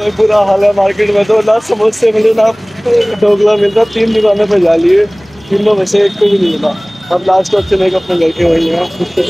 बुरा हाल है मार्केट में तो ना समोसे मिले ना, ढोकला मिलता तीन दुकानों पर जा लिए। तीनों में से एक को भी नहीं मिला। अब लास्ट ऑप्शन एक अपने घर के वही है, खुद से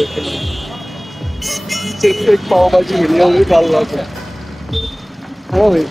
सिर्फ़ एक पाव भाजी मिली है, वो भी दाल भात है। हाँ भाई।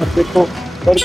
अब देखो, और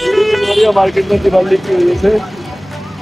है मार्केट में दिवाली की वजह से।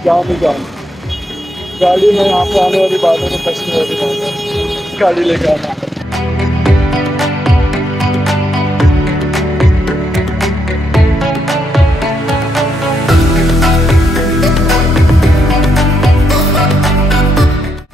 जाम ही जाम। गाड़ी में यहाँ पे आने वाली बातों में फंसने वाली बात है। गाड़ी लेके आना।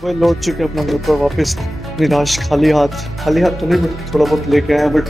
वही लौट चुके अपने घर पर वापस। निराश खाली हाथ। खाली हाथ तो नहीं but थोड़ा बहुत लेके आए बट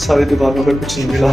सारी दुकानों पे कुछ नहीं मिला।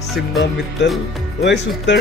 सिम्बा मित्तल ओए सुत्तड़।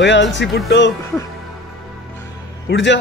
ओए आलसी पुट्टो। उठ जा।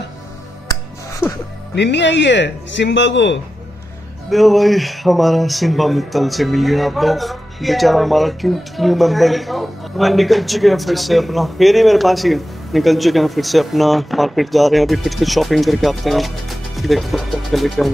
निन्नी आई है सिम्बा को। देखो भाई हमारा सिम्बा मित्तल से मिल गया आप लोग। बेचारा हमारा क्यूट न्यू मेंबर मैं निकल चुके हैं फिर से अपना। फिर ही मेरे पास ही निकल चुके हैं फिर से अपना। मार्केट जा रहे हैं अभी कुछ कुछ शॉपिंग करके आते हैं। देखते हैं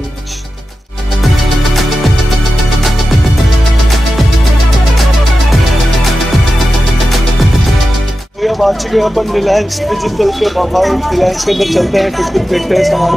आएँगे तो आ चुके हैं अपन रिलायंस डिजिटल के बाहर। रिलायंस के अंदर चलते हैं कुछ कुछ देखते हैं सामान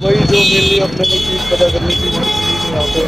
वही जो मेनली अपने को चीज़ पता करनी थी यहाँ पे।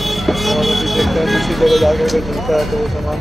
और अभी देखते हैं दूसरी जगह जाके अगर मिलता है तो वो सामान।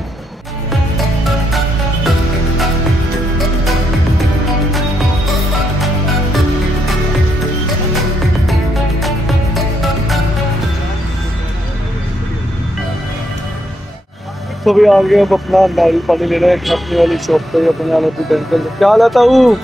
तो भी आ गए अब अपना नारियल पानी ले रहे हैं अपनी वाली शॉप पे, अपने वाले अंकल क्या लाता हूँ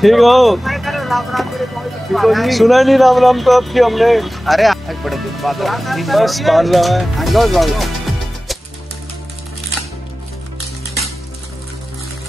ठीक हो? सुना नहीं राम राम तो अब की हमने? अरे बड़े बात बस बाँध रहा है।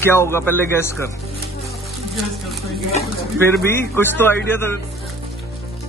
क्या होगा पहले गैस कर। फिर भी कुछ तो आइडिया तो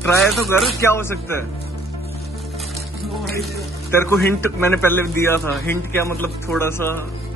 ट्राई तो कर क्या हो सकता है? तेरे को हिंट मैंने पहले दिया था। हिंट क्या मतलब थोड़ा सा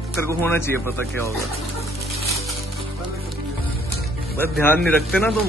तेरे को होना चाहिए पता क्या होगा। बस ध्यान नहीं रखते ना तुम।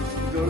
कर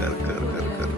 कर कर कर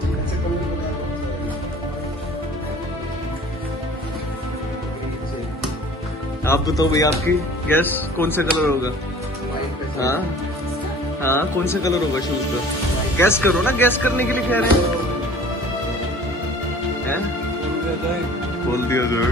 आप बताओ भाई आपकी गैस कौन सा कलर होगा? हाँ? हाँ कौन सा कलर होगा शूज़ का? गैस करो ना गैस करने के लिए कह रहे हैं? खोल दिया सर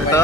हटा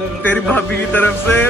तेरी भाभी की तरफ़ से।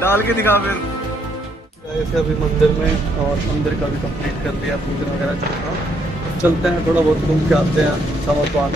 डाल के दिखा फिर। अभी मंदिर में और मंदिर का भी कंप्लीट कर लिया, पूजन वगैरह चलता चलते हैं, थोड़ा बहुत घूम के आते हैं, सवा पाँच।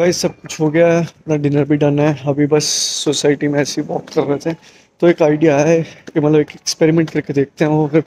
गाइस सब कुछ हो गया है, अपना डिनर भी डन है। अभी बस सोसाइटी में ऐसे ही वॉक कर रहे थे। तो एक आइडिया है कि मतलब एक एक्सपेरिमेंट करके देखते हैं। वो अगर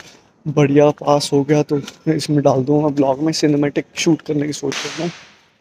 बढ़िया पास हो गया तो इसमें डाल दूँगा ब्लॉग में सिनेमेटिक शूट करने की सोच रहा हूँ।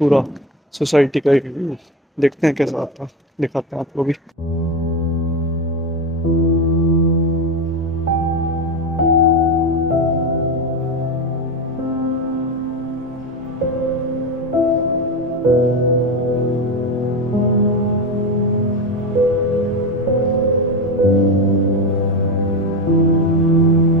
पूरा सोसाइटी का एक व्यू देखते हैं कैसा आता दिखाते हैं आपको भी।